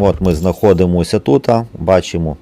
От ми знаходимося тут, бачимо.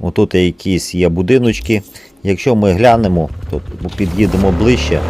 Отут якісь є будиночки. Якщо ми глянемо, то під'їдемо ближче,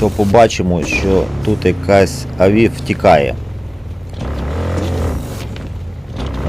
то побачимо, що тут якась аві втікає.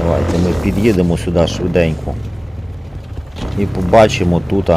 Давайте ми під'їдемо сюди швиденько. І побачимо тут,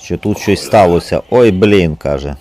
що тут щось сталося. Ой, блін, каже.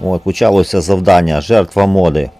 От, почалося завдання, жертва моди.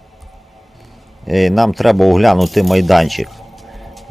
І нам треба оглянути майданчик.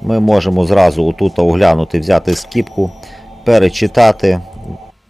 Ми можемо зразу отут оглянути, взяти скіпку, перечитати.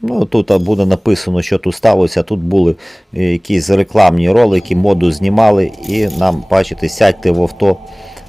Ну, тут буде написано, що тут сталося. Тут були якісь рекламні ролики, моду знімали, і нам, бачите, сядьте в авто.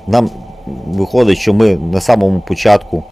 Нам виходить, що ми на самому початку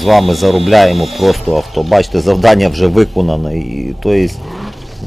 з вами заробляємо просто авто. Бачите, завдання вже виконане. І, тобто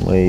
ми